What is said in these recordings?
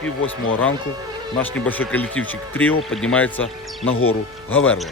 пів восьмого ранку наш небольшой коллективчик Тріо піднімається на гору Гаверло.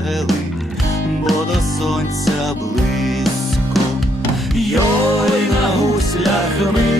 Веселий, бо до сонця близько. Йой на гуслях ми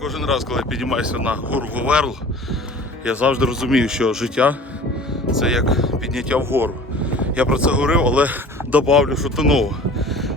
Кожен раз, коли я піднімаюся на гору Говерл, я завжди розумію, що життя це як підняття вгору. Я про це говорив, але добавлю, що то нове.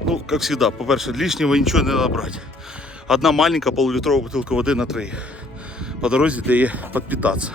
Ну, як завжди, по-перше, лишнього нічого не набрати. Одна маленька полулітрова бутилка води на три. По дорозі для її підпитатися.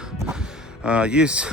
А, есть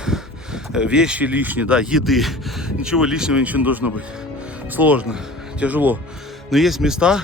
э, вещи лишние, да, еды. Ничего лишнего, ничего не должно быть. Сложно, тяжело. Но есть места,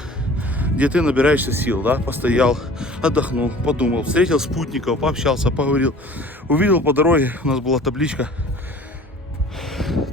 где ты набираешься сил, да, постоял, отдохнул, подумал, встретил спутников, пообщался, поговорил. Увидел по дороге, у нас была табличка,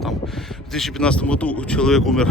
там, в 2015 году человек умер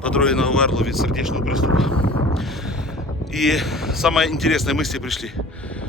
по дороге на Уверло від сердечного приступа. И самое интересное мысли пришли,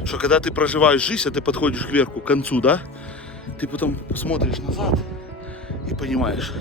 что когда ты проживаешь жизнь, а ты подходишь к верху, к концу, да, ты потом смотришь назад и понимаешь,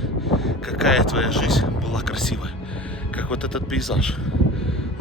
какая твоя жизнь была красивая, как вот этот пейзаж,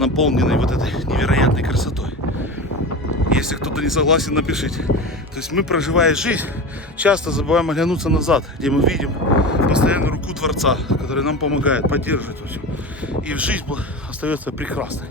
наполненный вот этой невероятной красотой. Если кто-то не согласен, напишите. То есть мы, проживая жизнь, часто забываем оглянуться назад, где мы видим постоянно руку Творца, который нам помогает, поддерживает всем. И жизнь остается прекрасной.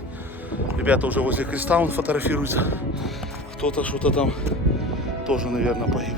Ребята уже возле креста он фотографируется. Кто-то что-то там тоже, наверное, погиб.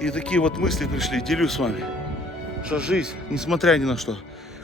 И такие вот мысли пришли, делюсь с вами. Что жизнь, несмотря ни на что,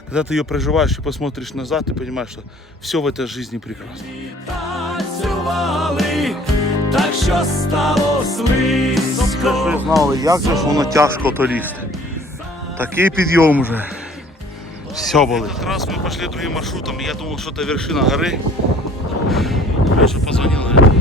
когда ты ее проживаешь и посмотришь назад, ты понимаешь, что все в этой жизни прекрасно. танцювали, так що стало слизько. Ви знали, як же ж воно тяжко то лізти. Такий підйом уже. Все болить. Этот раз мы пошли другим маршрутом, и я думал, что это вершина горы. Леша позвонил, говорит,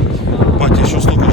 батя еще столько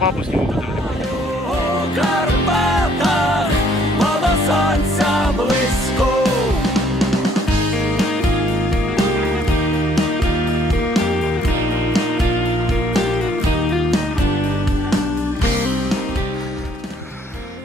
папу сниму будем. У Карпатах, бо до сонця близько.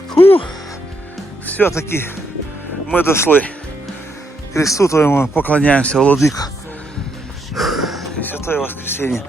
Фу, все-таки мы дошли. Кресту твоему поклоняемся, Владыка. И святое воскресенье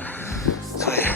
Твоє.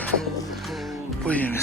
Поїмі.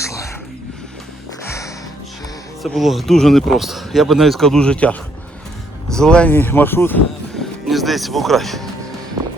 Це було дуже непросто. Я би навіть сказав дуже тяжко. Зелений маршрут, мені здається, був краще.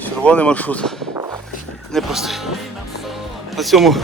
Червоний маршрут непростий. На цьому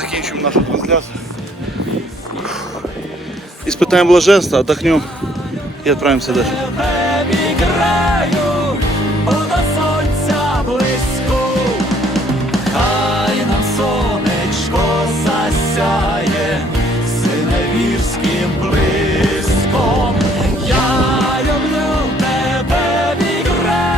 закінчуємо нашу трансляцію. Испытаем блаженство, отдохнем дальше. Тебе краю